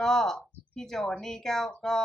ก็พี่โจนนี่แก้วก็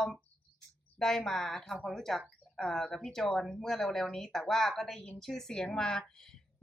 ได้มาทำความรู้จักกับพี่โจนเมื่อเร็วๆนี้ แต่ว่าก็ได้ยินชื่อเสียงมา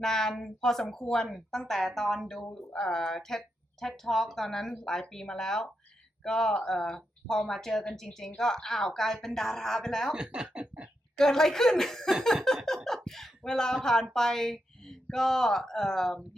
นานพอสมควรตั้งแต่ตอนดูเอ่อ TED TED Talk ตอนนั้นหลายปีมาแล้ว ก็พอมาเจอกันจริง ๆ ก็อ้าวกลายเป็นดาราไปแล้ว เกิดอะไรขึ้น เวลาผ่านไปก็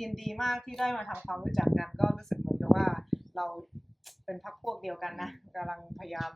ยินดีมากที่ได้มาทำความรู้จักกัน ก็รู้สึกเหมือนกับว่าเรา เป็นพักพวกเดียวกันนะกำลังพยายาม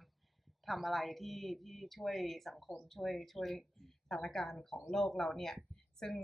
ทำอะไรที่ที่ช่วยสังคมช่วยช่วยสถานการณ์ของโลกเราเนี่ย ซึ่ง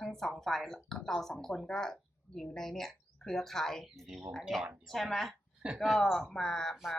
ทั้งสองฝ่ายเราสองคนก็อยู่ในเนี่ย เครือข่ายอยู่ในวงอันจเนี้ยรเดียวใช่ไหมก็มามา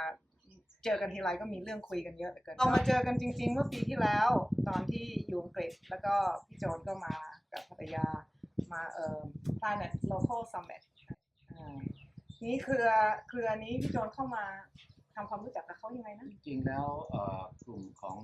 เจอกันทีไรก็มีเรื่องคุยกันเยอะเหลือเกินเรามาเจอกันจริงๆเมื่อปีที่แล้ว ตอนที่อยู่อังกฤษแล้วก็พี่โจนก็มากับภรรยามาเอ่อ Planet Local Summit อ่า นี่เครือเครือนี้พี่โจนเข้ามาทำความรู้จักกับเขายังไงนะ จริงๆแล้วเอ่อกลุ่มของ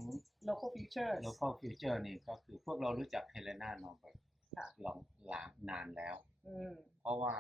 Local Futures local future นี่ก็คือพวกเรารู้จักเฮเลนาโนเบิร์ตค่ะ ลองหลานนานแล้ว อืม เพราะว่า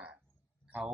เขา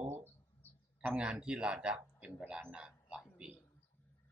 ทำงานที่ลาดักเป็นเวลานานหลายปี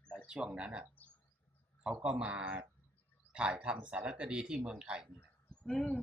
และช่วงนั้นอะเขาก็มาถ่ายทำสารคดีที่เมืองไทยนี่แหละอืม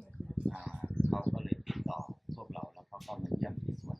อ่าเขาก็เลยติดต่อพวกเราแล้วเขาก็มาเยี่ยมที่สวน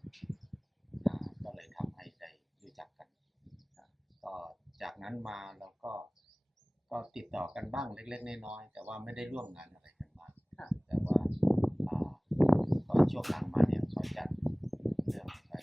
อ่าก็เลยทำให้ได้รู้จักกันก็ จากนั้นมาเราก็ก็ติดต่อกันบ้างเล็ก ๆ น้อยๆแต่ว่าไม่ได้ร่วมงานอะไรกันมากค่ะ แต่ว่าอ่าก็ช่วงหลังมาเนี่ยเขาจัดเรื่องไป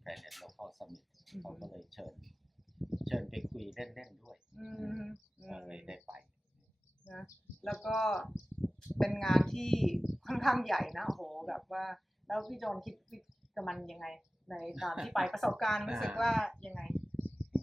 แพรเน็ตโลคอลสมิธเขาก็เลยเชิญ เชิญไปคุยเล่นๆด้วยอืมอืก็มเลยได้ไป นะแล้วก็เป็นงานที่ค่อนข้างใหญ่นะโอ้โหแบบว่า แล้วพี่โจนคิดกับมันยังไง ในตอนที่ไปประสบการณ์รู้สึกว่ายังไงจ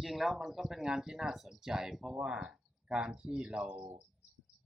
ริงๆแล้วมันก็เป็นงานที่น่าสนใจ เพราะว่าการที่เรา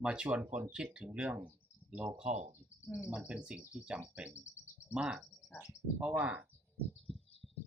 มาชวนคนคิดถึงเรื่อง local อืมมันเป็นสิ่งที่จำเป็นมากค่ะเพราะว่า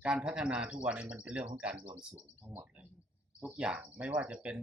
การพัฒนาทุกวันนี้มันเป็นเรื่องของการรวมศูนย์ทั้งหมดเลย ทุกอย่างไม่ว่าจะเป็น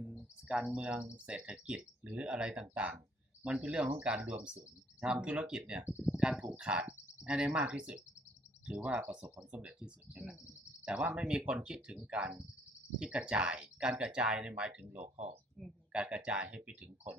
การเมืองเศรษฐกิจหรืออะไรต่างๆ มันเป็นเรื่องของการรวมศูนย์ทำธุรกิจเนี่ยการผูกขาดให้ได้มากที่สุด ถือว่าประสบผลสำเร็จที่สุดใช่ไหมแต่ว่าไม่มีคนคิดถึงการ ที่กระจาย การกระจายในยหมายถึงโลคอลอืมการกระจายให้ไปถึงคน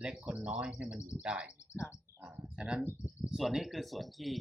เล็กคนน้อยให้มันอยู่ได้ค่ะอ่าฉะนั้นส่วนนี้คือส่วนที่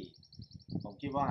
ผมคิดว่า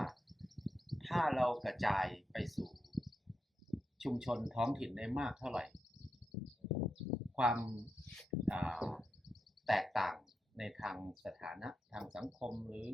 ถ้าเรากระจายไปสู่ชุมชนท้องถิ่นได้มากเท่าไหร่ ความอ่าแตกต่างในทางสถานะทางสังคมหรือ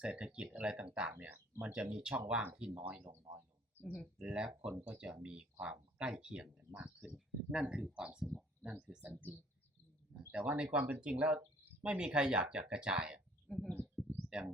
เศรษฐกิจอะไรต่าง ๆ เนี่ย มันจะมีช่องว่างที่น้อยลงน้อยลงอืม และคนก็จะมีความใกล้เคียงกันมากขึ้น นั่นคือความสงบนั่นคือสันติ แต่ว่าในความเป็นจริงแล้วไม่มีใครอยากจะกระจายอะอืมอย่าง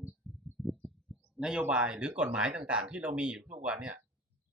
นโยบายหรือกฎหมายต่างๆ ที่เรามีอยู่ทุกวันเนี่ย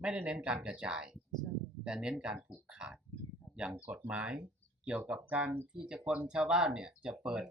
ไม่ได้เน้นการกระจายใช่แต่เน้นการผูกขาด อย่างกฎหมายเกี่ยวกับการที่จะคนชาวบ้านเนี่ยจะเปิด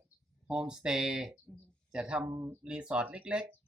โฮมสเตย์อืมจะทำรีสอร์ทเล็กๆ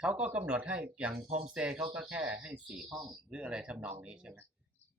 เขาก็กำหนดให้อย่างโฮมสเตย์เขาก็แค่ให้สี่ห้องหรืออะไรทำนองนี้ใช่ไหม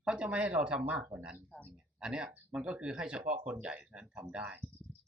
เขาจะไม่ให้เราทำมากกว่านั้นอย่างเงี้ยอันเนี้ยมันก็คือให้เฉพาะคนใหญ่เท่านั้นทำได้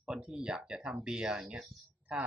คนที่อยากจะทำเบียร์อย่างเงี้ยถ้า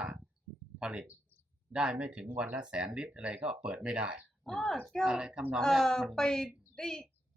ผลิตได้ไม่ถึงวันละแสนลิตรอะไรก็เปิดไม่ได้อ๋อแก้วอะไรทำนองเอ่เนี้ยอมันไปได้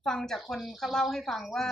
ฟังจากคนเขาเล่าให้ฟังว่า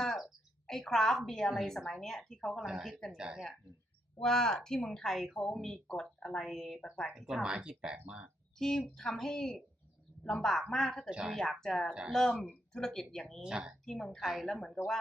ไอ้คราฟต์เบียร์อะไรอืมสมัยเนี้ยที่เขากำลังคิดกันอยู่เนี่ยใช่อืมว่าที่เมืองไทยเขามีกฎอะไรแปลกๆเป็นที่กฎหมายทำที่แปลกมาก ที่ทำให้ลำบากมากถ้าเกิดใช่ยูอยากจะใช่เริ่มธุรกิจอย่างนี้ ใช่ ที่เมืองไทยแล้วเหมือนกับว่า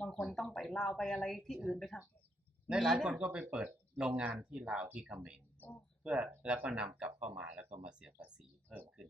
บางคนต้องไปลาวไปอะไรที่อื่นไปทำหลายๆคนก็ไปเปิดโรงงานที่ลาวที่เขมรโอ้เพื่อแล้วก็นำกลับเข้ามาแล้วก็มาเสียภาษีเพิ่มขึ้น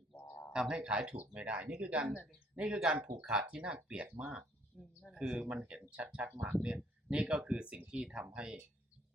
ทำให้ขายถูกไม่ได้ นี่คือการนั่นน่ะดินี่คือการผูกขาดที่น่าเกลียดมากอืมนั่นน่ะคือสิมันเห็นชัดๆมากเนี่ยนี่ก็คือสิ่งที่ทำให้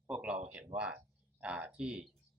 พวกเราเห็นว่าอ่าที่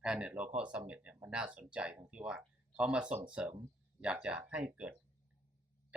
Planet Local Summit เนี่ยมันน่าสนใจตรงที่ว่าเขามาส่งเสริมอยากจะให้เกิด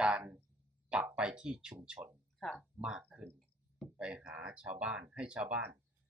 การกลับไปที่ชุมชนค่ะมากขึ้น ไปหาชาวบ้านให้ชาวบ้าน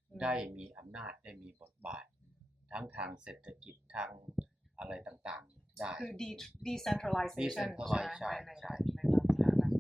อืมได้มีอำนาจได้มีบทบาท ทั้งทางเศรษฐกิจทางอะไรต่างๆ ได้ คือ de- decentralization decentralize ใช่ไหมใช่ในในลักษณะนั้น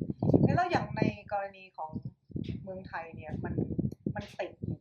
เอ๊ะแล้วอย่างในกรณีของเมืองไทยเนี่ยมันมันติดอยู่ตรง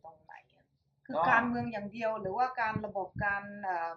ไหนอะ คือก็การเมืองอย่างเดียวหรือว่าการระบบการเอ่อ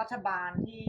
รัฐบาลที่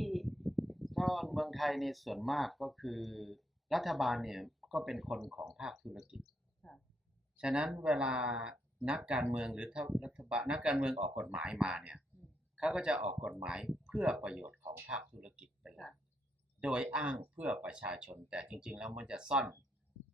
ก็เมืองไทยในส่วนมากก็คือรัฐบาลเนี่ยก็เป็นคนของภาคธุรกิจค่ะฉะนั้นเวลานักการเมืองหรือถ้ารัฐบาลนักการเมืองออกกฎหมายมาเนี่ยอืมเขาก็จะออกกฎหมายเพื่อประโยชน์ของภาคธุรกิจเป็นหลักโดยอ้างเพื่อประชาชน แต่จริง ๆ แล้วมันจะซ่อน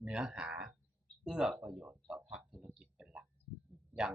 เนื้อหาเอื้อประโยชน์ต่อภาคธุรกิจเป็นหลัก อย่าง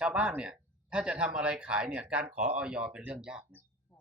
ชาวบ้านเนี่ย ถ้าจะทำอะไรขายเนี่ย การขอออยเป็นเรื่องยากนะค่ะ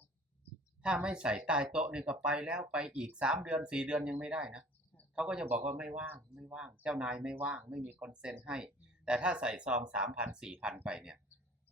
ถ้าไม่ใส่ใต้โต๊ะนี่ก็ไปแล้วไปอีกสามเดือนสี่เดือนยังไม่ได้นะค่ะเขาก็จะบอกว่าไม่ว่างไม่ว่าง เจ้านายไม่ว่าง ไม่มีคนเซ็นให้ แต่ถ้าใส่ซองสามพันสี่พันไปเนี่ย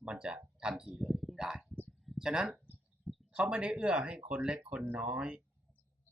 มันจะทันทีเลยได้ ฉะนั้นเขาไม่ได้เอื้อให้คนเล็กคนน้อย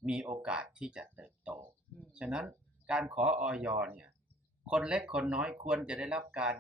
มีโอกาสที่จะเติบโตอืมฉะนั้นการขอออยเนี่ย คนเล็กคนน้อยควรจะได้รับการ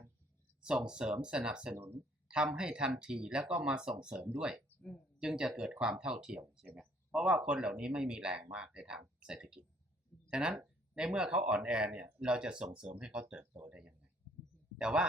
ส่งเสริมสนับสนุน ทำให้ทันทีแล้วก็มาส่งเสริมด้วยอืมจึงจะเกิดความเท่าเทียมใช่ไหมเพราะว่าคนเหล่านี้ไม่มีแรงมากในทางเศรษฐกิจ ฉะนั้นในเมื่อเขาอ่อนแอเนี่ยเราจะส่งเสริมให้เขาเติบโตได้ยังไง แต่ว่า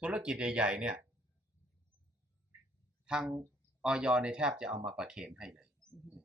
ธุรกิจใหญ่ๆเนี่ยทางออยในยแทบจะเอามาประเคนให้เลยอืม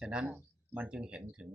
ฉะนั้นค่ะมันจึงเห็นถึง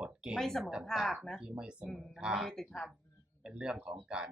กฎเกณฑ์ไม่เสมอภาคต่งๆนะที่ไม่เสอืมมอมันภาคไม่ยุติธรรมเป็นเรื่องของการ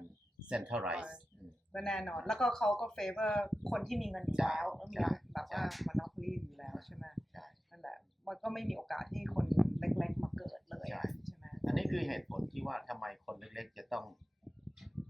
centralize อืม ก็แน่นอน แล้วก็เขาก็เฟเวอร์คนที่มีเงินอยู่แล้วใช่มีใช่แบบว่าใช่มันนอพลีอยู่แล้วใช่ไหมใช่นั่นแหละมันก็ไม่มีโอกาสที่คนเล็กๆมาเกิดเลยใช่ใช่ไหมอันนี้คือเหตุผลที่ว่าทำไมคนเล็กๆ จะต้อง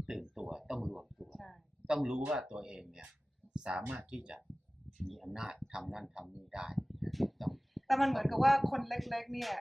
ตื่นตัวต้องรวมตัวใช่ต้องรู้ว่าตัวเองเนี่ย สามารถที่จะมีอำนาจทำนั่นทำนี่ได้ต้องแต่มันเหมือนกับว่าคนเล็ก ๆ เนี่ย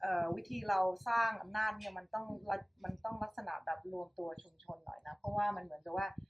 เอ่อวิธีเราสร้างอำนาจเนี่ยมันต้องรัฐมันต้องลักษณะแบบรวมตัวชุมชนหน่อยนะ เพราะว่ามันเหมือนกับว่าเ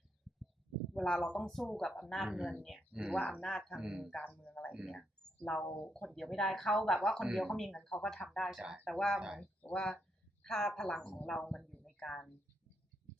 วลาเราต้องสู้กับอำนาจเงินเนี่ยหรือว่าอำนาจทางการเมืองอะไรเนี่ยเราคนเดียวไม่ได้เขาแบบว่าคนเดียวเขามีเงินเขาก็ทำได้ใช่ไหมแต่ว่าเหมือนกับว่าถ้าพลังของเรามันอยู่ในการ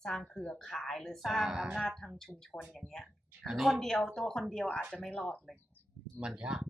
สร้างเครือข่ายหรือสร้างอำนาจทางชุมชนอย่างเงี้ยอันนี้คนเดียวตัวคนเดียวอาจจะไม่รอดเลย มันยาก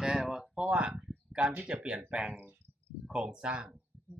แต่ว่าเพราะว่าการที่จะเปลี่ยนแปลงโครงสร้าง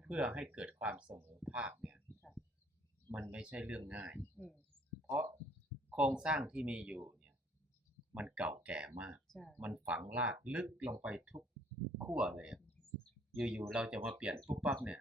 เพื่อให้เกิดความเสมอภาคเนี่ยค่ะมันไม่ใช่เรื่องง่ายอืมเพราะโครงสร้างที่มีอยู่เนี่ย มันเก่าแก่มากใช่มันฝังรากลึกลงไปทุกขั้วเลยอะอยู่ๆเราจะมาเปลี่ยนปุ๊บปั๊บเนี่ย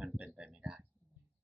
มันเป็นไปไม่ได้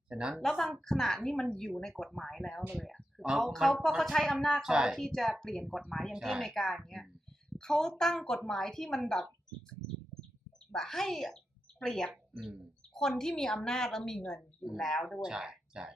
ฉะนั้นแล้วบางขนาดนี่มันอยู่ในกฎหมายแล้วเลยอะคืออ๋อเขามันเขาเพราะเขาใช้อำนาจเขาใช่ที่จะเปลี่ยนกฎหมายอย่างที่ใช่อเมริกาอย่างเงี้ยเขาตั้งกฎหมายที่มันแบบแบบให้เปรียบอืมคนที่มีอำนาจแล้วมีเงินอยู่แล้วด้วยใช่ใช่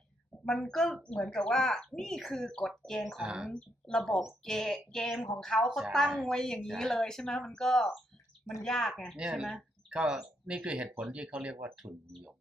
มันก็เหมือนกับว่านี่คือกฎเกณฑ์ของอ่าระบบเกเกมของเขาเขาใช่ตั้งไว้อย่างนี้ใช่เลยใช่ไหมมันก็มันยากไงเนี่ยใช่ไหมก็นี่คือเหตุผลที่เขาเรียกว่าทุนนิยม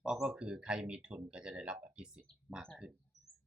เพราะก็คือใครมีทุนก็จะได้รับอภิสิทธิ์มากขึ้น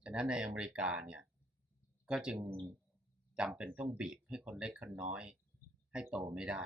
ฉะนั้นในอเมริกาเนี่ยก็จึงจำเป็นต้องบีบให้คนเล็กคนน้อย ให้โตไม่ได้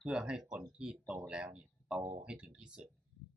เพื่อให้คนที่โตแล้วเนี่ยโตให้ถึงที่สุด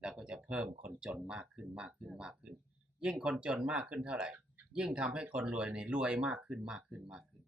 แล้วก็จะเพิ่มคนจนมากขึ้นมากขึ้นมากขึ้น ยิ่งคนจนมากขึ้นเท่าไหร่ ยิ่งทำให้คนรวยในยรวยมากขึ้นมากขึ้นมากขึ้น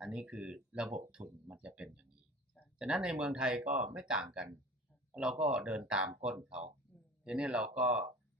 อันนี้คือระบบทุนมันจะเป็นอย่างนี้ฉะนั้นในเมืองไทยก็ไม่ต่างกัน เราก็เดินตามก้นเขาทีนี้เราก็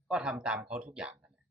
ก็ทำตามเขาทุกอย่างนั่นแหละ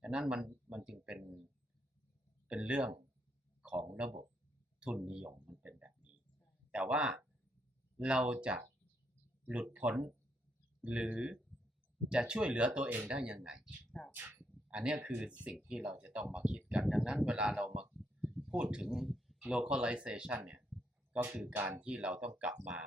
ฉะนั้นมันมันจึงเป็นเป็นเรื่องของระบบทุนนิยมมันเป็นแบบนี้ แต่ว่าเราจะหลุดพ้นหรือ จะช่วยเหลือตัวเองได้ยังไงครับอันเนี้ยคือสิ่งที่เราจะต้องมาคิดกัน ดังนั้นเวลาเรามาพูดถึง localization เนี่ย ก็คือการที่เราต้องกลับมา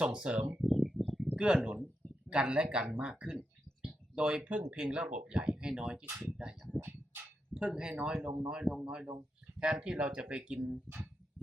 ส่งเสริมเกื้อหนุนกันและกันมากขึ้น โดยพึ่งพิงระบบใหญ่ให้น้อยที่สุดได้อย่างไร พึ่งให้น้อยลงน้อยลงน้อยลง แทนที่เราจะไปกิน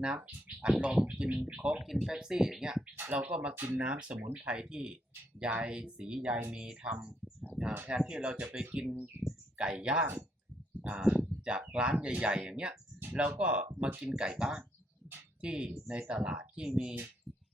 น้ำอัดลมกินโค้กกินเป๊ปซี่อย่างเงี้ยเราก็มากินน้ำสมุนไพรที่ยายสียายมีทำอ่าแทนที่เราจะไปกินไก่ย่างอ่าจากร้านใหญ่ ๆ อย่างเงี้ยเราก็มากินไก่บ้านที่ในตลาดที่มี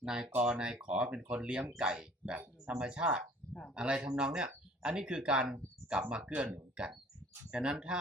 นายกนายขอเป็นคนเลี้ยงไก่แบบธรรมชาติครับอะไรทำนองเนี้ยอันนี้คือการกลับมาเกื้อหนุนกันฉะนั้นถ้า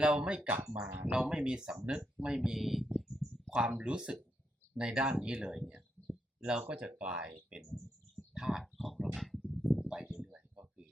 เราไม่กลับมา เราไม่มีสำนึกไม่มีความรู้สึกในด้านนี้เลยเนี่ย เราก็จะกลายเป็นทาสของระบบไปเรื่อยๆก็คือ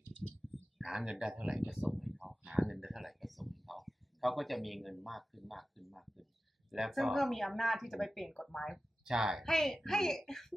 หาเงินได้เท่าไหร่ก็ส่งให้เขาหาเงินได้เท่าไหร่ก็ส่งให้เขาเขาก็จะมีเงินมากขึ้นมากขึ้นมากขึ้น แล้วซึ่งก็ก็มีอำนาจที่จะไปเปลี่ยนกฎหมาย ใช่ ให้ให้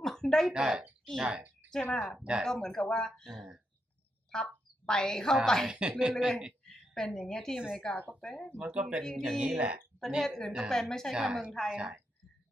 มันได้เกิดอีกใช่ใช่ไหมใช่มันก็เหมือนกับว่าเออพับไปเข้าไปใช่เรื่อยๆ เป็นอย่างเงี้ยที่อเมริกาก็เป็นมันก็เป็นที่อย่างนี้แหละที่ประเทศอื่นก็เป็นไม่ใช่แค่เมืองไทยใช่นะ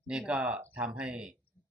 นี่ก็ทำให้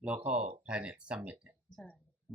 local planet summit เนี่ยใช่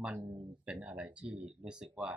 มันเป็นอะไรที่รู้สึกว่า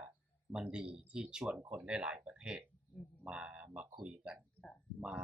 มันดีที่ชวนคนหลาย ๆ ประเทศอืมมามาคุยกันค่ะมา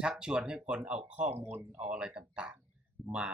ชักชวนให้คนเอาข้อมูลเอาอะไรต่างๆ มา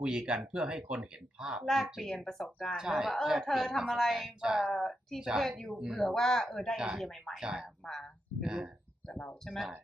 คุยกันเพื่อให้คนเห็นภาพแลกเปลี่ยนประสบการณ์ใช่ด้วยว่าเออแลกเธเปลี่อยนทำอะไรประสบการณ์เอ่อที่ประเทศอยู่อืมเผื่อว่าเออได้ใช่ไอเดียใหม่ใช่ๆมามาเรียนรู้อ่ากับเราใช่ไหมใช่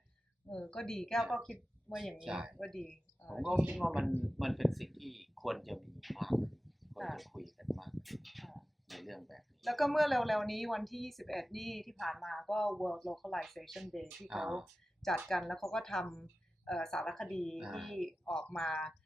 เออก็ดีแก้วก็คิดว่าอย่างนี้ใช่ว่าดีเออผมก็คิดว่ามันมันเป็นสิ่งที่ควรจะมีมากขึ้นควรจะคุยกันมากขึ้นค่ะในเรื่องแบบนี้แล้วก็เมื่อเร็วๆนี้วันที่ 21 นี่ที่ผ่านมาก็ World Localization Day ที่เขาอ่าจัดกันแล้วเขาก็ทำเอ่อสารคดีอ่าที่ออกมาเอ่อ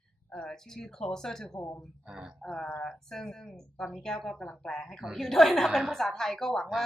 ชื่อ Closer to Home อ่าเอ่อซึ่งซึ่งตอนนี้แก้วก็กำลังแปลให้เขาอืมอยู่ด้วยนะอ่าเป็นภาษาไทยก็หวังว่า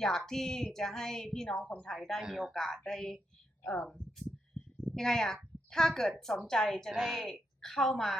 อยากที่จะให้พี่น้องคนไทยได้อ่ามีมีโอกาสได้เอิ่มยังไงอะถ้าเกิดสนใจจะได้เข้ามา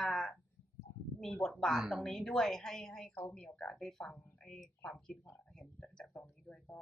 มีบทบาทอืมตรงนี้ด้วยให้ให้เขามีโอกาสได้ฟังไอ้ความคิดว่าเห็นจากตรงนี้ด้วยก็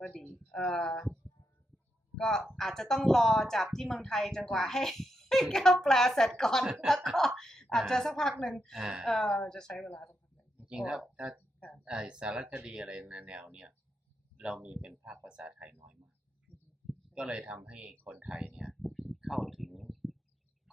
ก็ดี เอ่อก็อาจจะต้องรอจากที่เมืองไทยจนกว่าให้ให้ แก้วแปลเสร็จก่อนแล้วก็อาจจะสักพักหนึ่งอ่าเออจะใช้เวลาสักพักหนึ่งจริงๆถ้าถ้าค่ะไอสารคดีอะไรในแนวเนี่ย เรามีเป็นภาคภาษาไทยน้อยมาก ก็เลยทำให้คนไทยเนี่ย เข้าถึง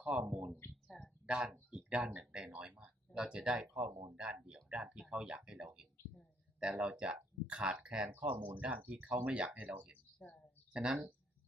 ข้อมูลใช่ด้านอีกด้านหนึ่งได้น้อยมาก เราจะได้ข้อมูลด้านเดียวด้านที่เขาอยากให้เราเห็นใช่แต่เราจะขาดแคลนข้อมูลด้านที่เขาไม่อยากให้เราเห็นใช่ฉะนั้น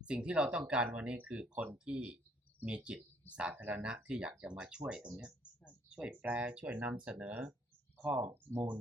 สิ่งที่เราต้องการวันนี้คือคนที่ มีจิตสาธารณะที่อยากจะมาช่วยตรงเนี้ยช่วยแปลช่วยนำเสนอข้อมูล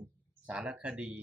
สารคดี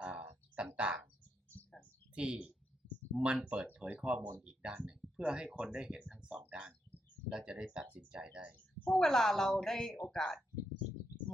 อ่าต่างๆ ที่มันเปิดเผยข้อมูลอีกด้านหนึ่ง เพื่อให้คนได้เห็นทั้งสองด้าน แล้วจะได้ตัดสินใจได้เพราะเวลาเราได้โอกาส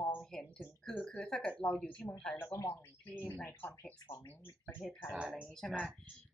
มองเห็นถึงคือคือถ้าเกิดเราอยู่ที่เมืองไทยเราก็มองอยู่ที่อืมในคอนเท็กซ์ของประเทศไทยใช่อะไรอย่างนี้ใช่ไหมใช่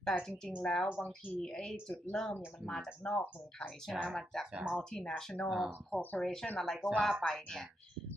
แต่จริง ๆ แล้วบางทีไอ้จุดเริ่มเนี่ยมันอืมมาจากนอกเมืองไทยใช่ไหมใช่มาจากใช่ multinational อ่า corporation อะไรก็ว่าไปเนี่ย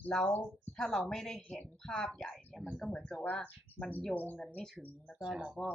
แล้วถ้าเราไม่ได้เห็นภาพใหญ่เนี่ยอืมมันก็เหมือนกับว่ามันโยงกันไม่ถึงแล้วก็ใช่เราก็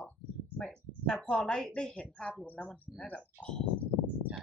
ไม่แต่พอได้ได้เห็นภาพรวมแล้วมันถึงได้แบบอ๋อใช่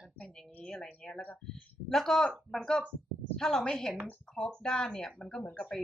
มันเป็นอย่างนี้อะไรเงี้ยแล้วก็ แล้วก็มันก็ถ้าเราไม่เห็นครบด้านเนี่ย มันก็เหมือนกับไป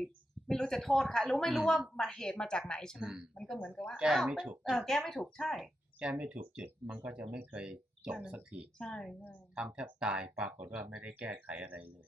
ไม่รู้จะโทษใครรู้ไม่รู้อืมว่ามาเหตุมาจากไหนใช่ไหมอืมมันก็เหมือนกับว่าแก้อ้าวไม่เป็นถูกเออแก้ไม่ถูกใช่ แก้ไม่ถูกจุดมันก็จะไม่เคยจบนั่นน่ะสักทีใช่ใช่ทำแทบตายปรากฏว่าไม่ได้แก้ไขอะไรเลย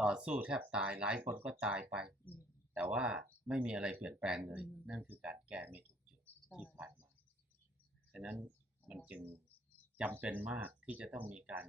ต่อสู้แทบตายหลายคนก็ตายไปอืมแต่ว่าไม่มีอะไรเปลี่ยนแปลงเลยอืมนั่นคือการแก้ไม่ถูกจุดใช่ที่ผ่านมาฉะนั้นมันจึง จำเป็นมากที่จะต้องมีการ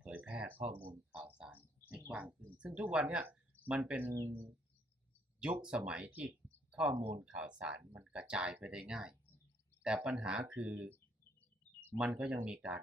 เผยแพร่ข้อมูลข่าวสารให้กว้างขึ้น ซึ่งทุกวันเนี้ยมันเป็นยุคสมัยที่ข้อมูลข่าวสารมันกระจายไปได้ง่าย แต่ปัญหาคือมันก็ยังมีการ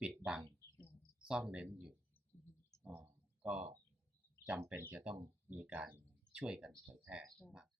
ปิดบังอืมซ่อนเล้นอยู่อืมอ่าก็จำเป็นจะต้องมีการช่วยกันเผยแพร่มากขึ้น